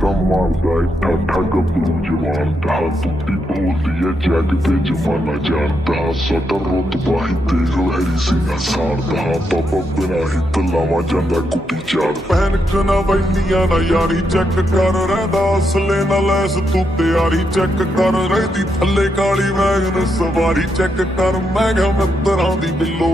ਤਾਂ ਮਾਰਦਾ ਏ ਠਾਠਾ ਗੱਭਰੂ ਜਵਾਨ ਦਾ ਤੁੱਤੀ ਬੋਲਦੀ ਏ ਜੱਗ ਤੇ ਜਮਾਨਾ ਜਾਣਦਾ ਸਾਡਾ ਰੁਤਬਾ ਹੀ ਤੇਜ਼ ਲਹਿਰੀ ਸਿੰਘਾ ਸਾਰਦਾ ਬਾਬਾ ਬਿਨਾ ਹੀ ਤਲਾਵਾ ਜਾਂਦਾ ਕੁੱਤੀ ਚਾਰ ਪੈਨਕ ਨਾ ਵੈਂਦੀਆਂ ਨਾ ਯਾਰੀ ਚੈੱਕ ਕਰ ਰਹਿੰਦਾ ਅਸਲੇ ਨਾਲ ਲੈਸ ਤੂੰ ਤਿਆਰੀ ਚੈੱਕ ਕਰ ਰਹਿਦੀ ਥੱਲੇ ਕਾਲੀ ਵੈਗਨ ਸਵਾਰੀ ਚੈੱਕ ਕਰ ਮੈਂ ਕਿਹਾ ਮਿੱਤਰਾਂ ਦੀ ਬਿੱਲੋ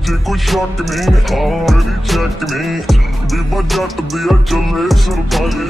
ਜੇ ਕੋਈ ਸ਼ੱਕ ਨਹੀਂ ਹਾਂ ਮੇਰੀ ਚੈੱਕ ਨਹੀਂ ਬੀਬਾ ਜੱਟ ਦੀ ਚੱਲੇ ਸਰਦਾਰੀ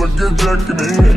ਲੱਗੇ ਜੈਕ ਨਹੀਂ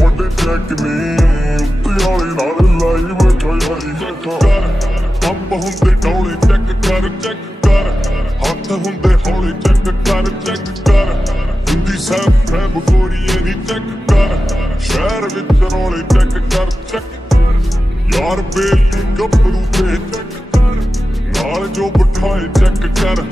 ਵੱਡੇ ਚੈੱਕ ਨਹੀਂ ਉੱਤੇ ਵਾਲੇ ਨਾਲ ਲਾਈ ਬੈਠਾ ਯਾਰੀ ਕਰ ਅੰਬ ਹੁੰਦੇ ਡੋਲੇ ਚੈੱਕ ਕਰ ਚੈੱਕ ਕਰ। ਹੱਥ ਹੁੰਦੇ ਹੌਲੇ ਚੈੱਕ ਕਰ ਚੈੱਕ ਕਰ। ਹੁੰਦੀ ਸੈਫ ਫੈਬ ਗੋਰੀਏ ਦੀ ਚੈੱਕ ਕਰ। ਸ਼ਹਿਰ ਵਿੱਚ ਰੋਲੇ ਚੈੱਕ ਕਰ ਚੈੱਕ ਯਾਰ ਬੇਲੀ ਗੱਭਰੂ ਤੇ ਚੈੱਕ ਕਰ। ਨਾਲ ਜੋ ਬਿਠਾਏ ਚੈੱਕ ਕਰ।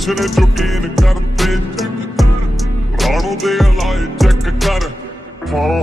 ਅਟੈਂਸ਼ਨ ਜੋ ਗੇਨ ਕਰਦੇ ਰਾਣੋ ਦੇ ਅਲਾਏ ਚੈੱਕ ਕਰ। ਹਾਂ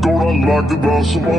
ਕੋੜਾ ਲੱਗਦਾ ਸਮਾ।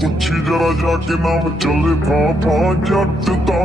ਪੁੱਛੀ ਜਰਾ ਜਾ ਕੇ ਨਾਮ ਚੱਲੇ ਥਾਂ ਥਾਂ ਜੱਟ ਦਾ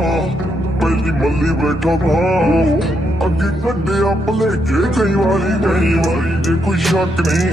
ਪਹਿਲੀ ਮੱਲੀ ਬੈਠਾ ਥਾਂ। ਅੱਗੇ ਕੱਢਿਆ ਭਲੇਖੇ, ਕਈ ਵਾਰੀ ਕਈ ਵਾਰੀ ਜੇ ਕੋਈ ਸ਼ੱਕ ਨਹੀਂ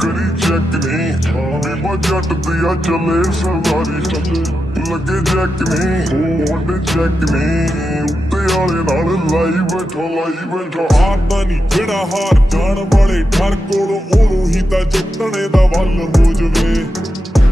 ਕਰੀ ਚੈੱਕ ਨਹੀਂ। ਬੀਬਾ ਜੱਟ ਦੀ ਆ, ਚੱਲੇ ਸਰਦਾਰੀ ਚੱਲੇ। ਲੱਗੇ ਜੈਕ ਨਹੀਂ ਵੱਡੇ ਚੈੱਕ ਨਹੀਂ ਉੱਤੇ ਵਾਲੇ ਨਾਲ ਲਾਈ ਬੈਠਾ ਲਾਈ ਬੈਠਾ। ਹਾਰਦਾ ਨਹੀਂ ਜਿਹੜਾ ਹਾਰ ਜਾਣ ਵਾਲੇ, ਠਰ ਕੋਲੋਂ ਉਹਨੂੰ ਹੀ ਤਾਂ ਜਿੱਤਣੇ ਦਾ ਵੱਲ ਹੋ ਜਵੇ।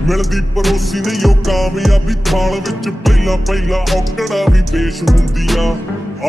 ਮਿਲਦੀ ਪਰੋਸੀ ਨਹੀਂ ਉਹ ਕਾਮਯਾਬੀ ਥਾਲ ਵਿੱਚ ਪਹਿਲਾਂ ਪਹਿਲਾਂ ਔਕੜਾ ਵੀ ਪੇਸ਼ ਹੁੰਦੀਆਂ।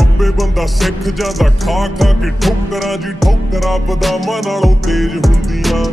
ਆਪੇ ਬੰਦਾ ਸਿੱਖ ਜਾਂਦਾ, ਖਾ ਖਾ ਕੇ ਠੋਕਰਾਂ ਜੀ ਠੋਕਰਾਂ ਬਦਾਮਾਂ ਨਾਲੋਂ ਤੇਜ਼ ਹੁੰਦੀਆਂ।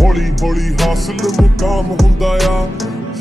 ਹੌਲੀ ਹੌਲੀ ਹਾਸਲ ਮੁਕਾਮ ਹੁੰਦਾ ਆ।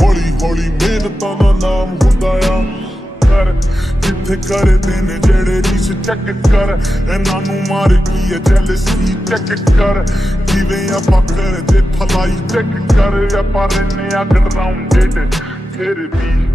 ਹੌਲੀ ਹੌਲੀ ਮਿਹਨਤਾਂ ਦਾ ਨਾਮ ਹੁੰਦਾ ਆ। ਕਰ, ਜਿੱਥੇ ਕਰਦੇ ਨੇ ਜਿਹੜੇ ਰੀਸ ਚੈੱਕ ਕਰ। ਇਹਨਾਂ ਨੂੰ ਮਾਰ ਕੀ ਹੈ ਜੈਲਸੀ ਚੈੱਕ ਕਰ। ਕਿਵੇਂ ਆਪਾਂ ਕਰਦੇ ਫਲਾਈ ਚੈੱਕ ਕਰ, ਆਪਾਂ ਰਹਿੰਦੇ ਆ ਗਰਾਊਂਡਡ ਫਿਰ ਵੀ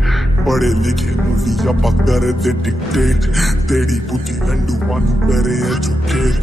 ਪੜੇ ਲਿਖੇ ਨੂੰ ਵੀ ਆਪਾਂ ਕਰਦੇ ਡਿਕਟੇਟ ਤੇਰੀ ਬੁੱਧੀ ਅੰਡੂ ਵਨ ਕਰੇ ਐਜੂਕੇਟ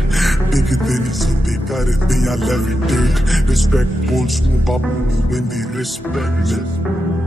ਡਿੱਗਦੇ ਨਹੀਂ ਸਿੱਧੇ ਕਰਦੇ ਆ ਲੈਵਿਟੇਟ ਰਿਸਪੈਕਟ ਬੋਲਸ ਨੂੰ ਬਾਬੂ ਨੂੰ ਦਿੰਦੀ ਰਿਸਪੈਕਟ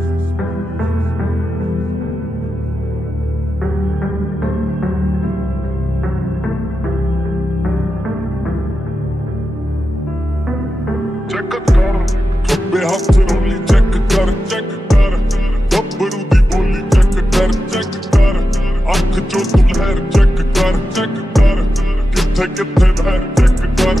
ਕਿੱਥੇ ਚੈੱਕ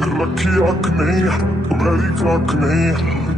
ਕਰ ਰੱਖੀ ਅੱਖ ਨਹੀਂ ਮੇਰੀ ਕੱਖ ਨਹੀਂ,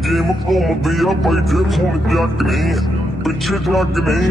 ਗੇਮ ਘੁੰਮਦੀ ਆ ਬੈਠੇ ਫੋਨ ਜੱਗ ਨਹੀਂ, ਪਿੱਛੇ ਜੱਗ ਨਹੀਂ,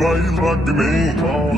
ਲਾਈ ਲੱਗ ਨਹੀਂ,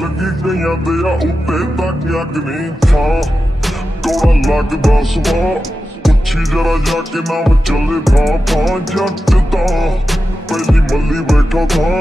ਲੱਗੀ ਗਈਆਂ ਦੇ ਆ ਉੱਤੇ ਤੱਕ ਅੱਗ ਨਹੀਂ ਥਾਂ ਕੋੜਾ ਲੱਗਦਾ ਸਵਾ ਪੁੱਛੀ ਜਰਾ ਜਾ ਕੇ ਨਾਮ ਚੱਲੇ ਥਾਂ ਥਾਂ ਜੱਟ ਦਾ ਪਹਿਲੀ ਮੱਲੀ ਬੈਠਾ ਥਾਂ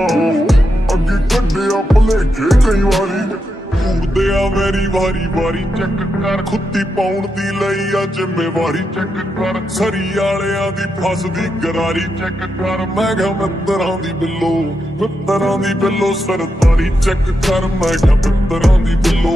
ਵਾਰੀ ਵਾਰੀ ਚੈੱਕ ਕਰ, ਖੁੱਤੀ ਪਾਉਣ ਦੀ ਲਈ ਆ ਜ਼ਿੰਮੇਵਾਰੀ ਚੈੱਕ ਕਰ। ਸਰੀ ਵਾਲਿਆਂ ਦੀ ਫਸਦੀ ਗਰਾਰੀ ਚੈੱਕ ਕਰ। ਮੈਂ ਕਿਹਾ ਮਿੱਤਰਾਂ ਦੀ ਬਿੱਲੋ, ਮਿੱਤਰਾਂ ਦੀ ਬਿੱਲੋ, ਸਰਦਾਰੀ ਚੈੱਕ ਕਰ। ਮੈਂ ਕਿਹਾ ਮਿੱਤਰਾਂ ਦੀ ਬਿੱਲੋ,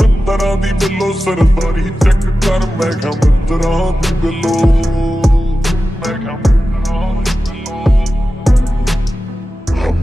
ਮਿੱਤਰਾਂ ਦੀ ਬਿੱਲੋ, ਸਰਦਾਰੀ ਚੈੱਕ ਕਰ। ਮੈਂ ਕਿਹਾ ਮਿੱਤਰਾਂ ਦੀ ਬਿੱਲੋ।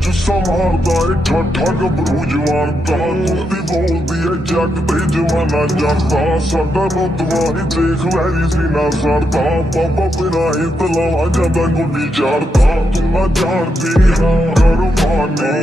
ਜੁੱਸਾ ਮਾਰਦਾ ਏ ਠਾਠਾ ਗੱਭਰੂ ਜਵਾਨ ਦਾ ਤੁੱਤੀ ਬੋਲਦੀ ਏ, ਜੱਗ ਤੇ ਜਵਾਨਾ ਜਾਂਦਾ ਸਾਡਾ ਰੁਤਬਾ ਹੀ ਦੇਖ ਵੈਰੀ ਸੀ ਨਾ ਸਰਦਾ ਬਾਬਾ ਬਿਨਾ ਹੀ ਤਲਾਵਾ ਜਾਂਦਾ, ਗੁੱਡੀ ਚਾਰਦਾ ਤੂੰ ਨਾ ਜਾਣਦੀ ਕਰ ਮਾਨੇ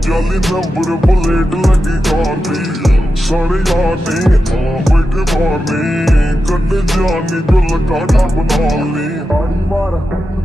ਜਾਲੀ ਨੰਬਰ, ਬੁਲੇਟ ਲੱਗੀ ਕਾਂਦੀ ਸਾਰੇ ਯਾਨੀ ਬੈਠੇ ਮਾਰਨੀ ਕੱਢੇ ਜਾਨੀ ਜੋ ਲਗਾੜਾ ਬਣਾ ਲਈ ਪਾਣੀ ਮਾਰ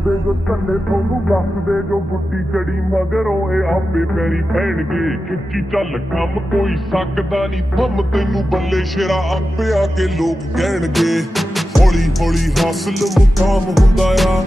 ਦੇ ਜੋ ਤੰਨੇ ਤੁਹਾਨੂੰ ਦੱਸਦੇ ਜੋ ਗੁੱਡੀ ਚੜੀ ਮਗਰੋਂ ਇਹ ਆਪੇ ਪੈਰੀ ਪੈਣਗੇ। ਖਿੱਚੀ ਚੱਲ ਕੰਮ ਕੋਈ ਸਕਦਾ ਨਹੀਂ, ਥੰਮ ਤੈਨੂੰ ਬੱਲੇ ਸ਼ੇਰਾ ਆਪੇ ਆ ਕੇ ਲੋਕ ਕਹਿਣਗੇ। ਹੌਲੀ ਹੌਲੀ ਹਾਸਲ ਮੁਕਾਮ ਹੁੰਦਾ ਆ।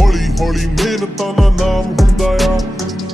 ਹੌਲੀ ਹੌਲੀ ਮਿਹਨਤਾਂ ਦਾ ਨਾਮ ਹੁੰਦਾ ਆ।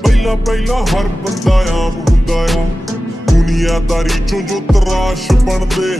ਪਹਿਲਾਂ ਪਹਿਲਾਂ ਹਰ ਬੰਦਾ ਆਮ ਹੁੰਦਾ ਆ। ਦੁਨੀਆਦਾਰੀ ਚੋਂ ਜੋ ਤਰਾਸ਼ ਬਣਦੇ।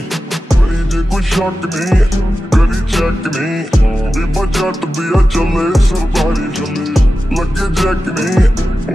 ਕਰੀ ਜੇ ਕੋਈ ਸ਼ੱਕ ਨਹੀਂ, ਕਰੀ ਚੈੱਕ ਨਹੀਂ। ਬੀਬਾ ਜੱਟ ਦੀ ਆ ਚੱਲੇ ਸਰਦਾਰੀ ਚੱਲੇ। ਲੱਗੇ ਜੈਕ ਨਹੀਂ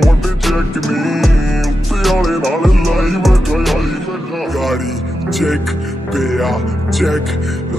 ਮੋਢੇ ਚੈੱਕ ਨਹੀਂ। ਉੱਤੇ ਵਾਲੇ ਨਾਲ ਲਾਈ ਬੈਠਾ ਯਾਰੀ ਗਾੜੀ ਚੈੱਕ ਪਿਆ ਚੈੱਕ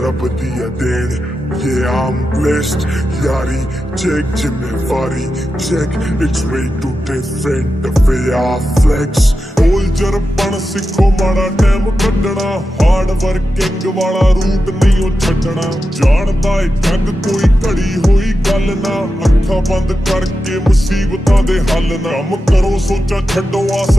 ਰੱਬ ਦੀ ਦੇਣ। Yeah, I'm blessed. Yari, check ਜ਼ਿੰਮੇਵਾਰੀ check. It's way too different the way I flex. Soldier ਬਣ ਸਿੱਖੋ ਮਾੜਾ ਟਾਈਮ ਕੱਢਣਾ ਹਾਰਡ ਵਰਕਿੰਗ ਵਾਲਾ ਰੂਟ ਨਹੀਂ ਉਹ ਛੱਡਣਾ ਜਾਣਦਾ ਏ ਜੱਗ ਕੋਈ ਘੜੀ ਹੋਈ ਗੱਲ ਨਾ ਅੱਖਾਂ ਬੰਦ ਕਰਕੇ ਮੁਸੀਬਤਾਂ ਦੇ ਹੱਲ ਨਾ ਕੰਮ ਕਰੋ ਸੋਚਾਂ ਛੱਡੋ ਆਸ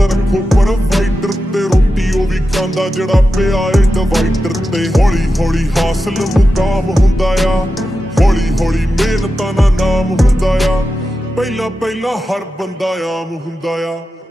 ਰੱਖੋ ਪ੍ਰੋਵਾਈਡਰ ਤੇ ਰੋਟੀ ਉਹ ਵੀ ਖਾਂਦਾ ਜਿਹੜਾ ਪਿਆ ਏ ਡਿਵਾਈਡਰ ਤੇ ਹੌਲੀ ਹਾਸਲ ਮੁਕਾਮ ਹੁੰਦਾ ਆ। ਹੌਲੀ ਹੌਲੀ ਮਿਹਨਤਾਂ ਦਾ ਨਾਮ ਹੁੰਦਾ ਆ। ਪਹਿਲਾਂ ਪਹਿਲਾਂ ਹਰ ਬੰਦਾ ਆਮ ਹੁੰਦਾ ਆ।